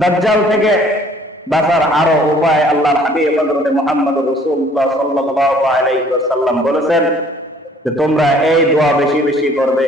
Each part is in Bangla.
দাজ্জাল থেকে বাঁচার আরও উপায় আল্লাহর হাবিব হযরত মুহাম্মদ রাসূলুল্লাহ সাল্লাল্লাহু আলাইহি ওয়াসাল্লাম বলেছেন যে তোমরা এই দোয়া বেশি বেশি করবে।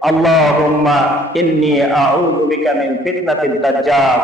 আল্লাহুম্মা আউযু বিকা মিন দাজ্জাল।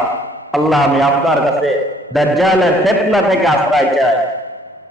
আল্লাহ আমি আপনার কাছে দাজ্জালের ফিতনা থেকে আশ্রয় চাই।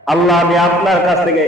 আল্লাহ আমি আপনার কাছ থেকে,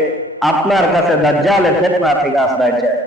আপনার কাছে দাজ্জালের ফিতনা থেকে আশ্রয় চাই।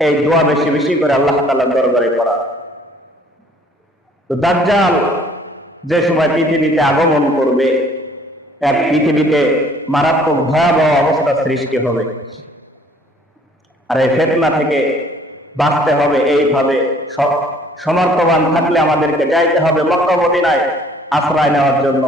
এই দোয়া বেশি বেশি করে আল্লাহ তাআলার দরবারে পড়া। তো দাজ্জাল যে সময় পৃথিবীতে আগমন করবে, এক পৃথিবীতে মারাত্মক ভয়াবহ অবস্থা সৃষ্টি হবে। আর এই ফেতনা থেকে বাঁচতে হবে এইভাবে। সমর্থবান থাকলে আমাদেরকে যাইতে হবে মক্কা মদিনায় আশ্রয় নেওয়ার জন্য।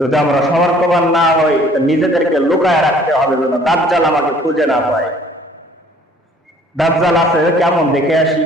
যদি আমরা সমর্থবান না হই নিজেদেরকে লুকায় রাখতে হবে যেন দাজ্জাল আমাকে খুঁজে না পায়। দাজ্জাল আছে, কেমন দেখে আসি।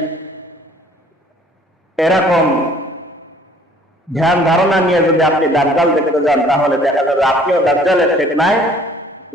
এরকম ধ্যান ধারণা নিয়ে যদি আপনি দাজ্জাল দেখতে যান, তাহলে দেখা যাবে আপনিও দাজ্জালের ফিতনায়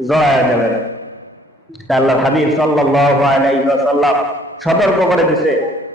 জড়ায় যাবেন আল্লাহ হাবিব সতর্ক করে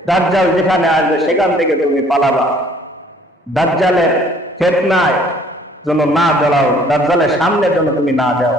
দাজ্জাল যেখানে আসবে সেখান থেকে তুমি পালাবা। দাজ্জালের ফিতনায় যেন না দাজ্জালের সামনে যেন তুমি না যাও।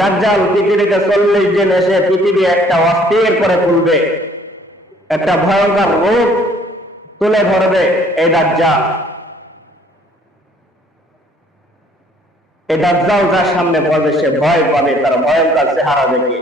দাজ্জাল পৃথিবীতে চল্লিশ দিন এসে পৃথিবী একটা অস্থির করে তুলবে। একটা ভয়ঙ্কর রূপ তুলে ধরবে এই দাজ্জাল। এই দাজ্জাল যার সামনে পড়বে সে ভয় পাবে, তার ভয়ঙ্কর চেহারা দেখে।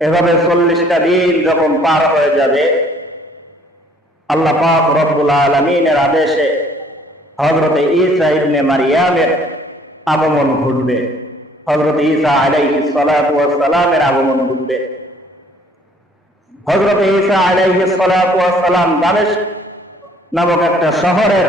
এভাবে চল্লিশটা দিন যখন পার হয়ে যাবে, আল্লাহ পাক রব্বুল আলমিনের আদেশে হজরতে ঈসা ইবনে মারিয়ামের আগমন ঘটবে। হজরত ঈসা আলাইহিস সালাতু ওয়াস সালামের আগমন ঘটবে। হজরত ঈসা আলাইহি সালাম দামেস্ক নামক একটা শহরের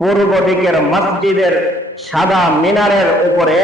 পূর্ব দিকের মসজিদের সাদা মিনারের উপরে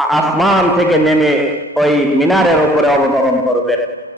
আসমান থেকে নেমে ওই মিনারের উপরে অবতরণ করবেন।